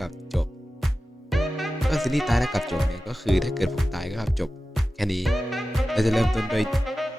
กับจบก็ซีรี่ตายแล้วกับจบเนี่ยก็คือถ้าเกิดผมตายก็กับจบแค่นี้เราจะเริ่มต้นด้วย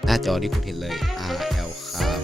หน้าจอที่คุณเห็นเลย RL ครับ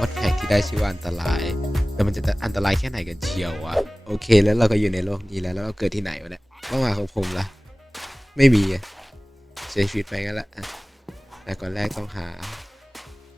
วัดแพกที่ได้ชื่อว่าอันตราย แต่มันจะอันตรายแค่ไหนกันเชียววะโอเค แล้วเราก็อยู่ในโลกนี้แล้วแล้วเราเกิดที่ไหนวะเนี่ยเป้าหมายของผมละไม่มีใช้ชีวิตไปงั้นละแต่ก่อนแรกต้องหา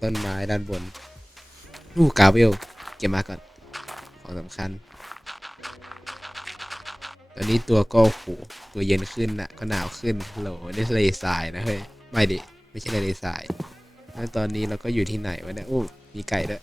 ต้นไม้ด้านบนนู่กาเวลเก็บมาก่อนของสำคัญ ตอนนี้ตัวก็โหตัวเย็นขึ้นนะก็หนาวขึ้นโหลได้ทะเลทรายนะเฮ้ยไม่ดิไม่ใช่ทะเลทรายแล้วตอนนี้เราก็อยู่ที่ไหนวะเนี่ยโอ้มีไก่ด้วย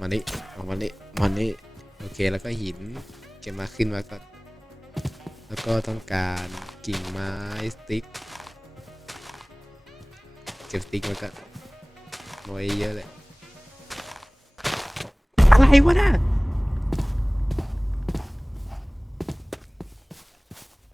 มานี่เอามานี่มานี่โอเคแล้วก็หินเก็บมาขึ้นมาก่อนแล้วก็ต้องการกิ่งไม้สติ๊กเก็บสติ๊กมาก่อนไว้เยอะเลยอะไรวะน่ะ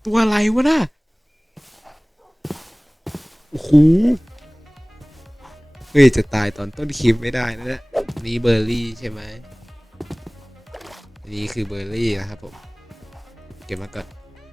ตัวอะไรวะน่ะโอ้โหเฮ้ยจะตายตอนต้นคลิปไม่ได้นะเนี่ยนี่เบอร์รี่ใช่ไหมนนี้คือเบอร์รี่นะครับผม เก็บมาก่อน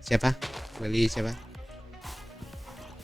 ใช่ปะเบอร์รี่ใช่ปะ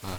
อ่า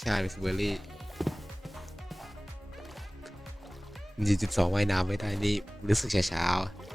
ใช่เป็นเบอร์รี่ยี่สิบสองว่ายน้ำไม่ได้นี่รู้สึกเช้าๆ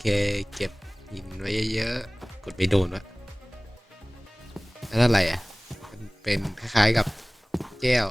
เค เก็บหินไว้เยอะๆ กดไม่โดนวะนั่นอะไรอะ มันเป็นคล้ายๆกับแก้ว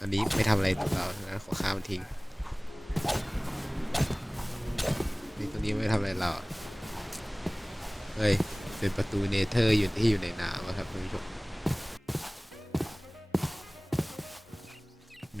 อันนี้ไม่ทำอะไรต่อเรานั้นขอข้ามมันทิ้ง นี่ตัวนี้ไม่ทำอะไรเรา เฮ้ย เป็นประตูเนเธอร์อยู่ที่อยู่ในน้ำอะครับคุณผู้ชม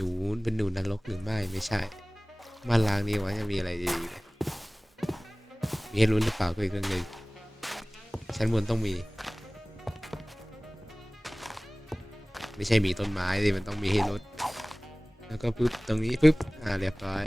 หนูเป็นหนูนรกหรือไม่ไม่ใช่บ้านล้างนี่วะจะมีอะไรดีเลยมีให้รุ้นหรือเปล่าก็อีกเรื่องหนึ่งชั้นบนต้องมี ไม่ใช่มีต้นไม้สิมันต้องมีให้รุ้นแล้วก็ปุ๊บตรงนี้ปุ๊บอ่าเรียบร้อย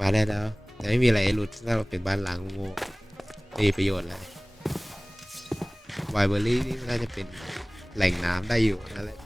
มาได้แล้ว แต่ไม่มีอะไรให้รุ้นถ้าเราเป็นบ้านล้างโง่ไม่มีประโยชน์อะไรไวเบอรี่นี่น่าจะเป็นแหล่งน้ำได้อยู่นั่นแหละ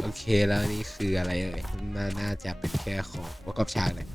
โอเคแล้วนี่คืออะไรเอ่ยน่าน่าจะเป็นแค่ของประกอบฉากเลย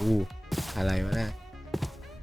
อู้อะไรวะน่ะ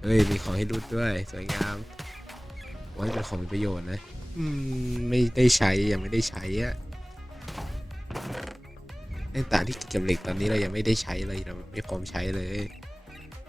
เฮ้ยมีของให้รูดด้วย สวยงามว่าเป็นของมีประโยชน์นะ อืมไม่ได้ใช้ยังไม่ได้ใช้อะไอ้ต่างที่เก็บเหล็กตอนนี้เรายังไม่ได้ใช้เลยเราไม่พร้อมใช้เลย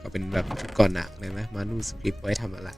ก็เป็นแบบชุดก่อนหนักเลยไหมมานูสคริปต์ไว้ทำอะไร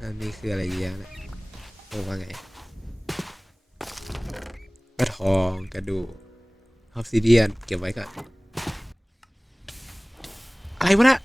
อันนี้คืออะไรเยอะนะโอ้ว่าไง องกระดูกออฟซิเดียนเก็บไว้ก่อน อะไรวะนะ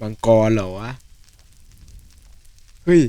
มังกรเหรอวะ เฮ้ย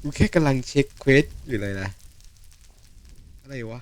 กูแค่กำลังเช็คเควสอยู่เลยนะ อะไรวะ